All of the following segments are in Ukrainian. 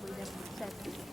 voy a.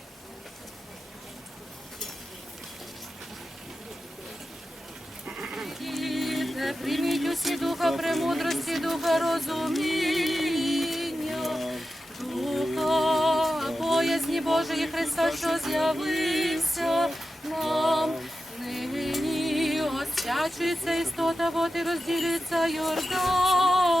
Божої Христа, що з'явився нам. Нині освячується істота, вот і розділюється Йордан,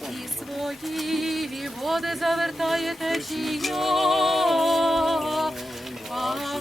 і свої води завертає течія.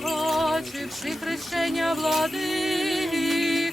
Бачивши хрещення владики,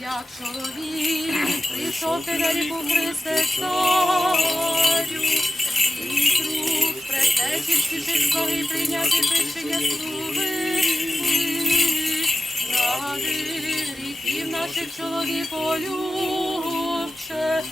як чоловік прийшов на ріку Христе царю, слуги прийняти хрещення слуги. Ради гріхів наших чоловіколюбче,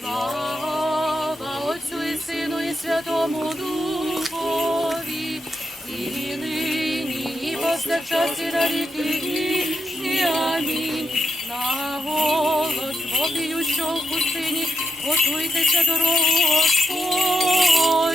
слава Отцю і Сину і Святому Духові, і нині, і повсякчас, і на ріки вічні. Амінь. На голос вопію, що в пустині, готуйтеся дорогу Господню.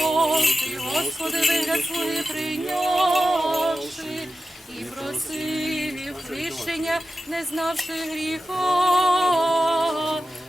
Ти, Господи, вигляд свої прийнявши, і просив хрещення, не знавши гріха.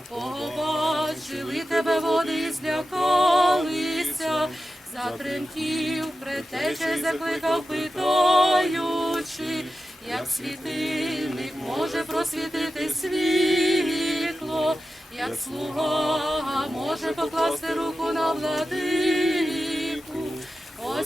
Побачили тебе води і злякалися, затремтів, притече закликав, питаючи, як світильник може просвітити світло, як слуга може покласти руку на владику.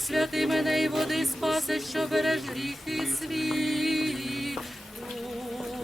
Освяти мене і води спаси, що береш гріхи світу.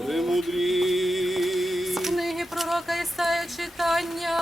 Премудрі, З книги пророка Ісая читання.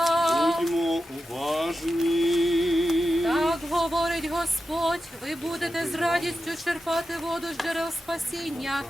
будьмо уважні. Так говорить Господь, ви будете з радістю черпати воду з джерел спасіння.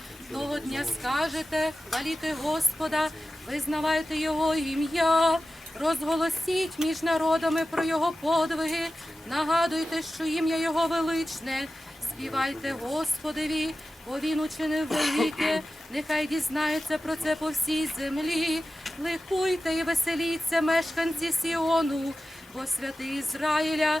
Того дня скажете, хваліте Господа, визнавайте Його ім'я, розголосіть між народами про Його подвиги, нагадуйте, що ім'я Його величне. Співайте Господеві, бо він учинив велике, нехай дізнається про це по всій землі. Ликуйте і веселіться, мешканці Сіону, бо святий Ізраїля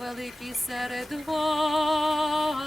великий серед вас.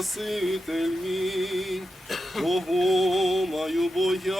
Спаситель мій, кого маю боятись.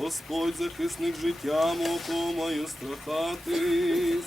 Господь захисник життя мого, маю страхатись.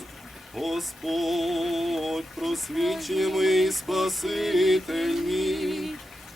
Господь просвічення мій Спаситель мій,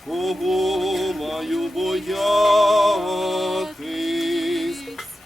кого маю боятись.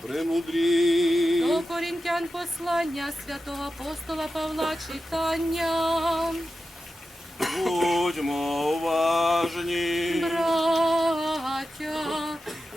Премудрі. До корінтян послання святого апостола Павла читання. Будьмо уважні. Браття,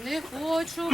не хочу,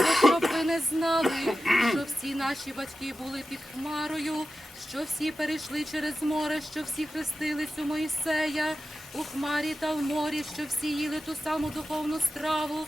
знали, що всі наші батьки були під хмарою, що всі перейшли через море, що всі хрестились у Моїсея, у хмарі та в морі, що всі їли ту саму духовну страву,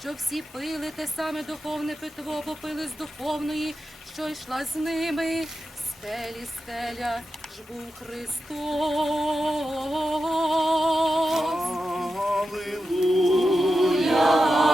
що всі пили те саме духовне питво, бо пили з духовної, що йшла з ними. Стелі, стеля ж був Христос. Аллилуйя.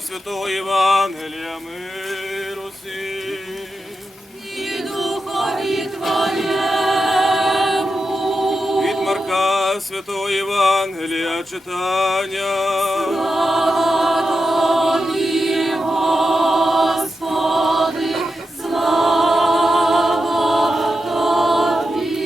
Святого Євангелія миру. І духові Твоєму. Від Марка святого Євангелія читання. Слава Тобі, Господи, слава Тобі.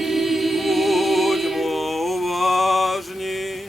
Будьмо уважні.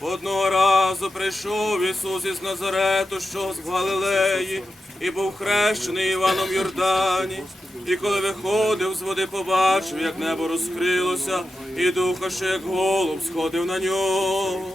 Одного разу прийшов Ісус із Назарету, що з Галилеї, і був хрещений Іваном Йордані. І коли виходив з води, побачив, як небо розкрилося, і духа ще як голуб сходив на нього.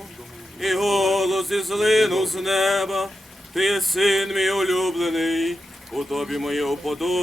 І голос злинув з неба. Ти син мій улюблений, у тобі моє уподобання.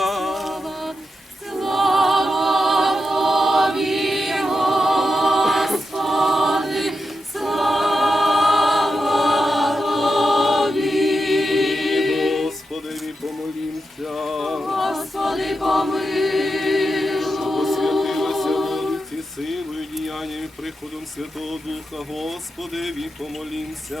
Приходом Святого Духа, Господи, помолімся.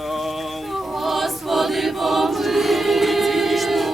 Господи, помилуй.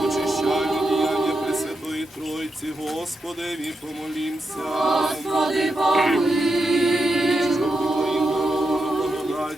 Очищання, діяння Пресвятої Тройці, Господи, помолімся. Господи, помилуй.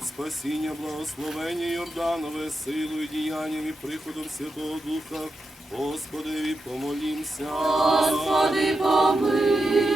Спасіння, благословення Йорданове, силою, діянням і приходом Святого Духа, Господи, помолімся. Господи, помилуй.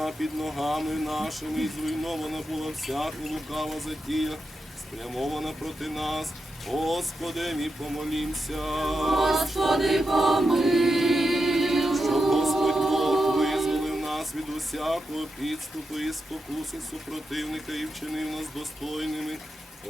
Сатана під ногами нашими, і зруйнована була всяка лукава затія, спрямована проти нас. Господи, мій помолімся, Господи, помилуй. щоб Господь Бог визволив нас від усякого підступу і спокуси супротивника і вчинив нас достойними.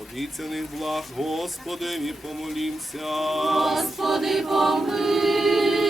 Обіцяних благ, Господи, мій помолімся. Господи, помилуй.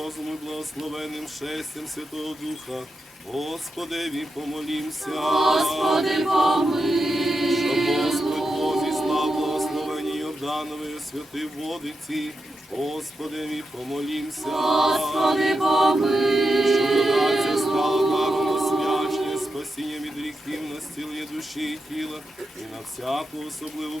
Благословенним шестям Святого Духа. Господи, помолімся. Господи, помилуй. Щоб Господь Бог зіслав благословені Йорданові, освятив води ці. Господи, помолімся. Господи, помилуй. Щоб додаться стала даром освячення, спасіння від гріхів, на зцілення душі і тіла і на всяку особливу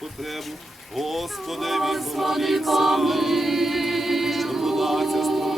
потребу. Господи, Господи, помолімся. Щоб водаця струмувала до життя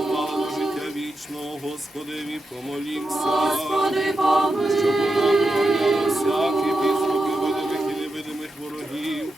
вічного, Господи, помолімся. Господи, Щоб помилуй. вона проганяла всякі підступи видимих і невидимих ворогів.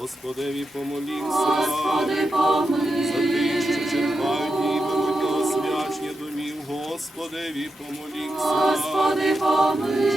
Господи, помолімся. Господи, За помилуй. тих, що черпають і беруть на освячення домів, Господи, помолімся. Господи, помилуй.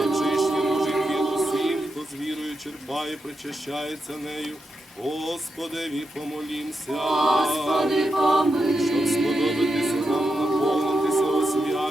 Очищення життя усім, хто з вірою черпає, причащається нею. Господи, помолімся. Господи, помилуй.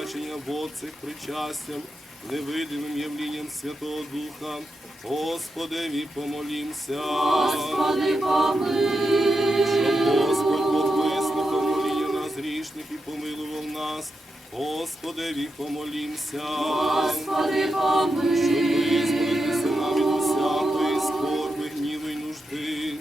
Освячення вод цих причастям, невидимим явлінням Святого Духа. Господи, помолімся. Господи, помилуй. Щоб Господь Бог вислухав моління нас грішних і помилував нас. Господи, помолімся. Господи, Щоб помилуй. визволитися нам від усякої скорби, гніву й нужди.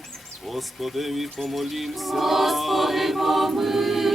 Господи, помолімся. Господи, помилуй.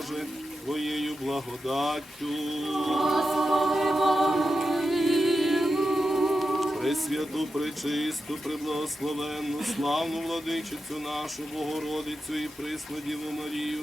Боже, Твоєю благодаттю. Господи, помилуй. Пресвяту, пречисту, преблагословенну, славну владичицю нашу Богородицю і Діву Марію,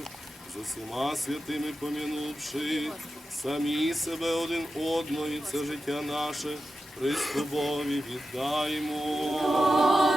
з усіма святими помінувши, самі себе один одного і це життя наше, Христобові віддаємо.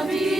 Тобі,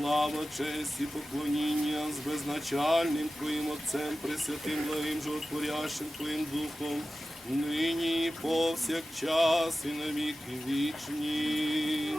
слава, честь і поклоніння з безначальним Твоїм Отцем, Пресвятим, благим, животворящим Твоїм Духом, нині і повсякчас і на віки вічні.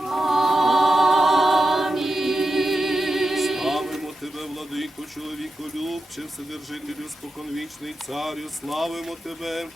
Славимо Тебе, владико, чоловіко любче, вседержителю, споконвічний царю, славимо Тебе,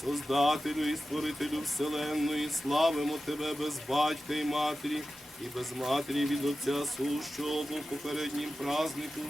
Создателю і створителю Вселенної, славимо Тебе без батька і матері, і без матері від Отця сущого, бо в попереднім празнику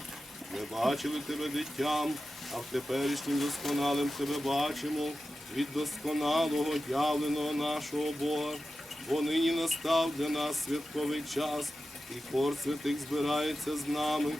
ми бачили Тебе дитям, а в теперішнім досконалим Тебе бачимо від досконалого явленого нашого Бога. Бо нині настав для нас святковий час, і хор святих збирається з нами,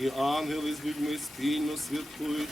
і ангели з людьми спільно святкують.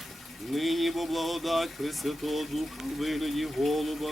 Нині бо благодать Пресвятого Духа вигляді голуба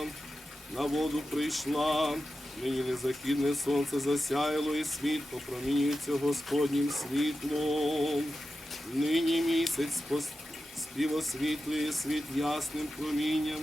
на воду прийшла. Нині незахідне сонце засяяло, і світ попромінюється Господнім світлом. Нині місяць співосвітлює світ ясним промінням.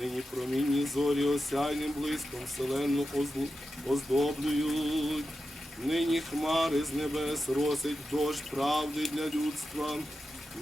Нині промінні зорі осяйним блиском вселенну оздоблюють. Нині хмари з небес росить дощ правди для людства.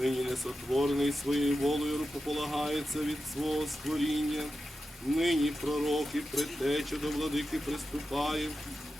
Нині несотворений своєю волею рукополагається від свого створіння. Нині пророк і предтеча до владики приступає,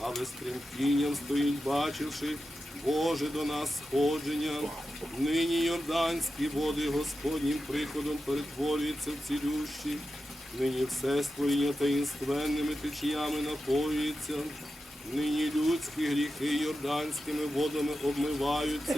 але з тремтінням стоїть, бачивши Боже до нас сходження. Нині йорданські води Господнім приходом перетворюються в цілющі. Нині все створіння таїнственними течіями напоюється. Нині людські гріхи йорданськими водами обмиваються.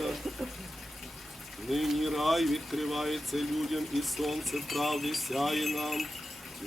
Нині рай відкривається людям, і сонце правди сяє нам.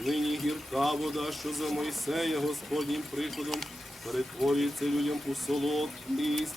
Нині гірка вода, що за Мойсея Господнім приходом перетворюється людям у солодкість.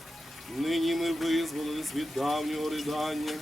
Нині ми визволились від давнього ридання,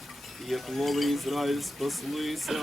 і як новий Ізраїль спаслися.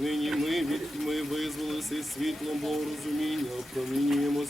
Нині ми від тьми визволилися і світлом Богорозуміння опромінюємось.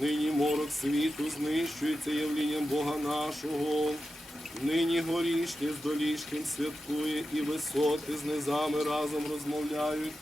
Нині морок світу знищується явлінням Бога нашого. Нині горішні з долішким святкує, і висоти з низами разом розмовляють.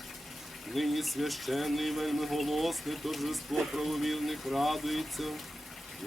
Нині священний вельми голосний торжество правовірних радується.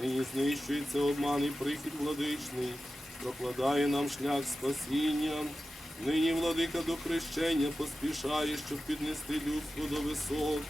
Нині знищується обман і прихід владичний, прокладає нам шлях спасіння. Нині владика до хрещення поспішає, щоб піднести людство до висот.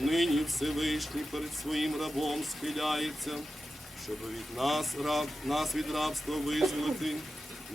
Нині Всевишній перед своїм рабом схиляється, щоб від нас, раб, нас від рабства визволити.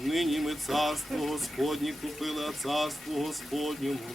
Нині ми царство Господнє купили, а царству Господньому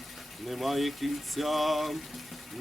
немає кінця.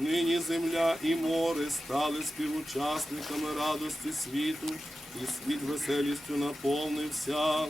Нині земля і море стали співучасниками радості світу, і світ веселістю наповнився.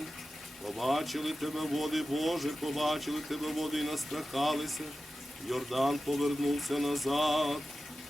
Побачили тебе, води Боже, побачили тебе, води і настрахалися. Йордан повернувся назад,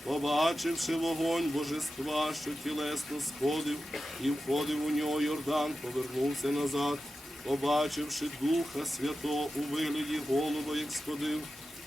побачивши вогонь божества, що тілесно сходив, і входив у нього Йордан, повернувся назад, побачивши Духа Святого у вигляді голуба, як сходив,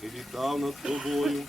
і літав над тобою.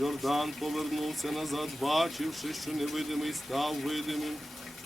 Йордан повернувся назад, бачивши, що невидимий став видимим.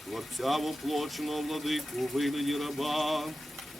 Творця воплоченого владику у вигляді раба.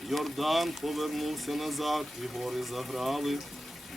Йордан повернувся назад, і гори заграли.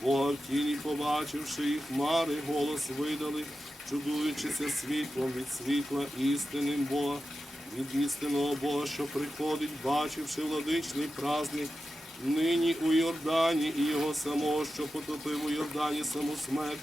Бога в тіні, побачивши, і хмари голос видали, чудуючися світлом від світла істинним Бога, від істинного Бога, що приходить, бачивши владичний праздник, нині у Йордані і його самого, що потопив у Йордані саму смерть,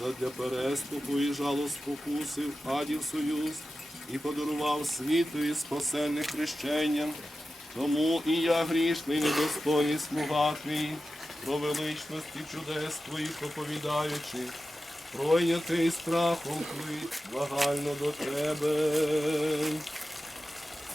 задля переступу і жалу спокусив, адів союз, і подарував світу і спасенне хрещення. Тому і я грішний, недостойний слуга твій, про величності чудес твоїх оповідаючи, пройнятий страхом клич благально до тебе.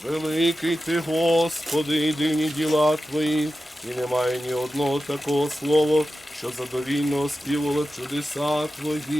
Великий ти, Господи, дивні діла твої, і немає ні одного такого слова, що задовільно оспівало чудеса твої.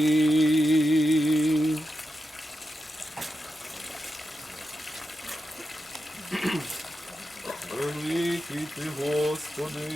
Великий ти, Господи,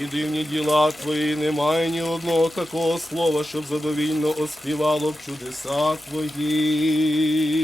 і дивні діла твої, немає ні одного такого слова, щоб задовільно оспівало б чудеса твої.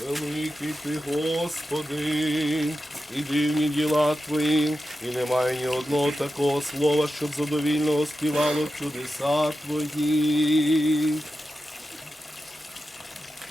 Великий ти, Господи, і дивні діла твої, і немає ні одного такого слова, щоб задовільно оспівало б чудеса твої.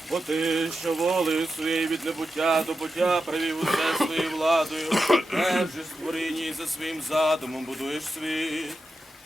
Бо ти, що волею своєю від небуття до буття привів усе своєю владою, держиш створіння і за своїм задумом будуєш світ.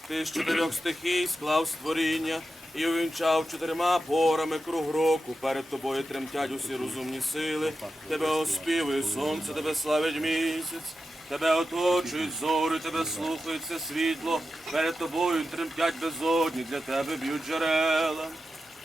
Ти з чотирьох стихій склав створіння і увінчав чотирма порами круг року. Перед тобою тремтять усі розумні сили. Тебе оспівує сонце, тебе славить місяць. Тебе оточують зорі, тебе слухається світло. Перед тобою тремтять безодні, для тебе б'ють джерела.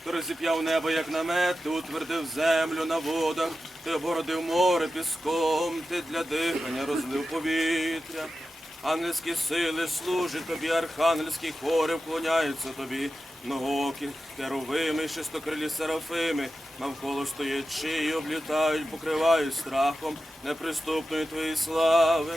Ти розіп'яв небо, як намет, ти утвердив землю на водах, ти обгородив море піском, ти для дихання розлив повітря. Ангельські сили служать тобі, архангельські хори вклоняються тобі. Многокі керувими, шестокрилі серафими, навколо стоячи і облітають, покривають страхом неприступної твоєї слави.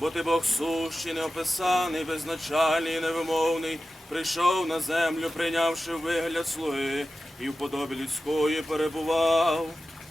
Бо ти Бог сущий, неописаний, безначальний, і невимовний, прийшов на землю, прийнявши вигляд слуги, і в подобі людської перебував.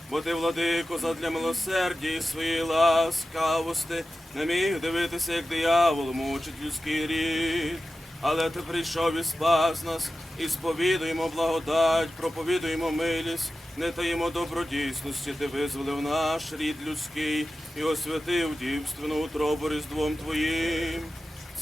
Бо ти, владико, задля милосердя і своєї ласкавости не міг дивитися, як диявол мучить людський рід. Але ти прийшов і спас нас, і сповідуємо благодать, проповідуємо милість, не таїмо добродійсності, ти визволив наш рід людський і освятив дівственну утробу різдвом твоїм.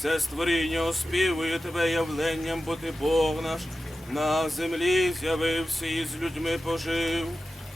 Це створіння оспівує тебе явленням, бо ти Бог наш на землі з'явився і з людьми пожив.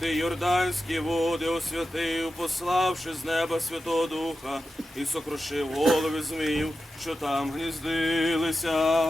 Ти Йорданські води освятив, пославши з неба Святого Духа, і сокрушив голови зміїв, що там гніздилися.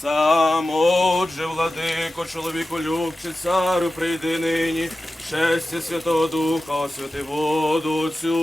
Сам отже, владико, чоловіку любче, царю, прийди нині, щастя Святого Духа, освяти воду цю.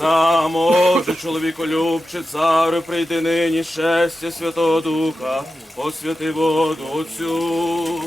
Сам отже, чоловіку любче, царю, прийди нині, щастя Святого Духа, освяти воду Отцю.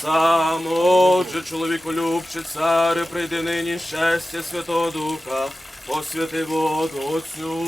Сам отже, чоловіку любче, царю, прийди нині, щастя Святого Духа, освяти воду Отцю.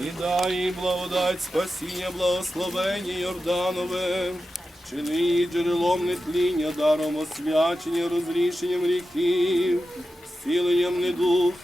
І дай благодать, спасіння, благословення Йорданове, чини її джерелом нетління, даром освячення, розрішенням гріхів, зціленням недух,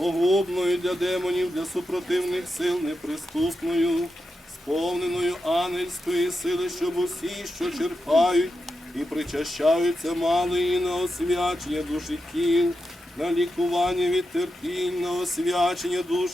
погубною для демонів, для супротивних сил неприступною, сповненою ангельської сили, щоб усі, що черпають і причащаються, мали її на освячення душ і тіл, на лікування від терпінь, на освячення душ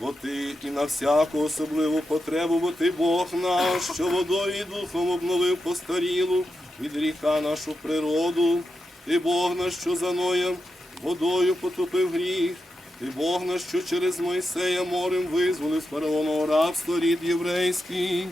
Бо ти і на всяку особливу потребу, бо ти Бог наш, що водою і духом обновив постарілу від ріка нашу природу. Ти Бог наш, що за Ноєм водою потопив гріх. Ти Бог наш, що через Мойсея морем визволив з фараонового рабства рід єврейський.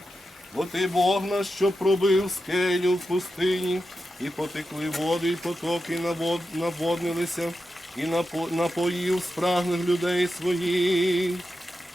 Бо ти Бог наш, що пробив скелю в пустині, і потекли води, і потоки навод- наводнилися, і напо- напоїв спрагних людей своїх.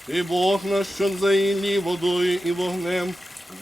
Ти Бог наш, що за водою і вогнем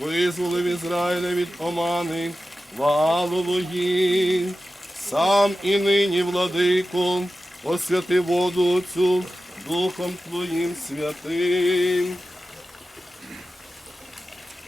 визволив Ізраїля від омани Ваалової. Сам і нині, владико, освяти воду Отцю Духом Твоїм святим.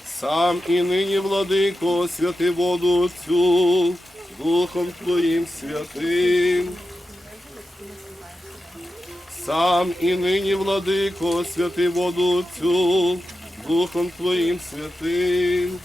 Сам і нині, владико, освяти воду Отцю Духом Твоїм святим. Сам і нині, владико, святи воду Отцю, Духом Твоїм святим.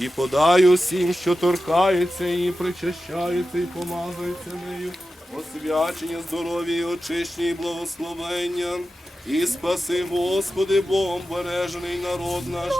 І подай усім, що торкається і причащається, і помазується нею, освячення, здоров'я, і очищення, і благословення. І спаси, Господи, Богом бережений народ наш,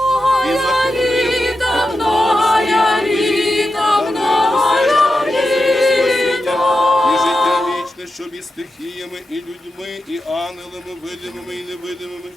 і захорони літа, многая літа, і життя вічне, щоб і стихіями, і людьми, і ангелами, видимими і невидимими.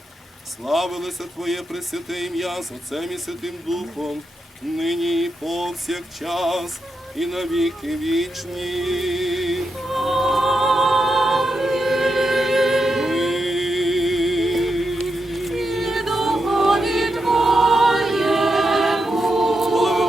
Славилося Твоє пресвяте ім'я з Отцем і Святим Духом, нині і повсякчас, і на віки вічні.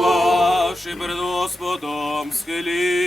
Ваші перед Господом схилі.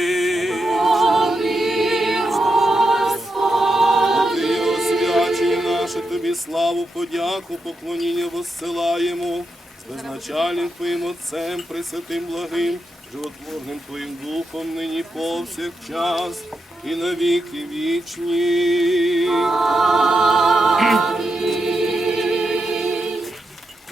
Тобі славу, подяку, поклоніння воссилаємо з безначальним Твоїм Отцем, Пресвятим благим, животворним Твоїм Духом, нині повсякчас і навіки вічні.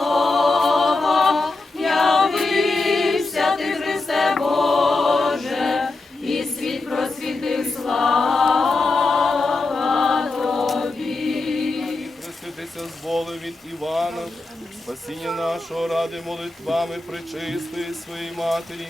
Слова, явився ти, Христе Боже, і світ просвітив слава тобі. Хреститися з воли від Івана, спасіння нашого ради молитвами причистої своїй матері,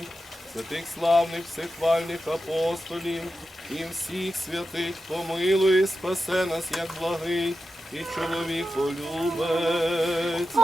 святих славних всехвальних апостолів і всіх святих помилуй, спасе нас, як благий і чоловік полюбець.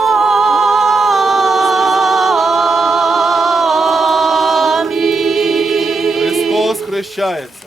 Христос хрещається.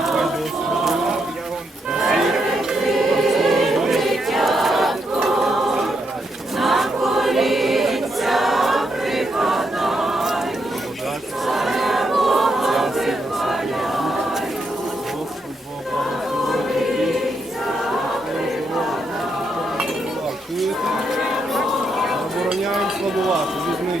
Слабувати, візьми.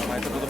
Ти маєш бути.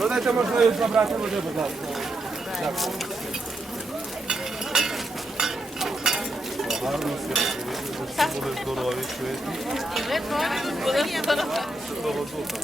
Ну дайте можливість забрати води, будь ласка. Гарно всі були здорові, чуєте? Святого Духа,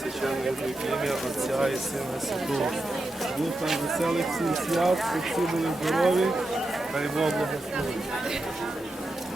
священної в ім'я Отця і Сина Святого. Духа веселих всім свят, щоб всі були здорові, хай Бог благословить.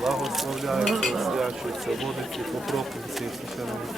Благословляються, освячуються, водиці, покровниці, священної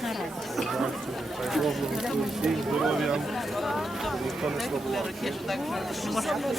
Божанської. Хай Бог благословить всіх здоров'ям, ніхто не слабував.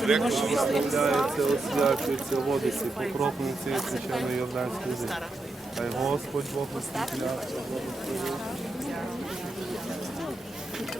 Благословляється, освячується, водиці, покропниці, священної Йорданської землі. Хай Господь Бог освітляється, благословить.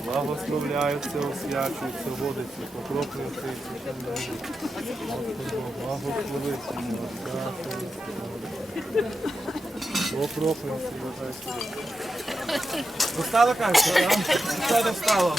Благословляються, освячуються, водиці, покропниці, священної землі. Господь Бог, благословить, освячується. Покропниці, Йорданської землі. Достало кажете, так? Все достало.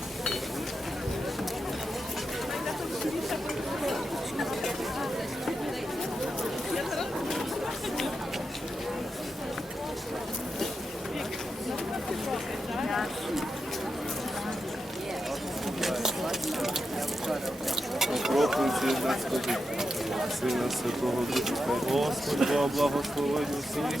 Хай Господь Бог благословить усіх,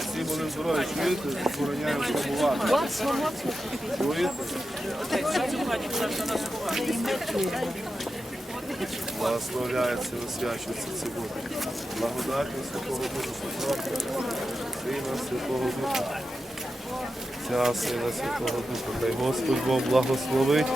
всі були здорові, чуєте, забороняємо слабувати. Чуєте? Благословляється, освячується ці води. Благодаті Святого Духа, покропниці, Сина Святого Духа. Ця сила Святого Духа, хай Господь Бог благословить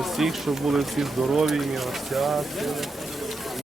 усіх, щоб були всі здорові, ім'я Отця, Сина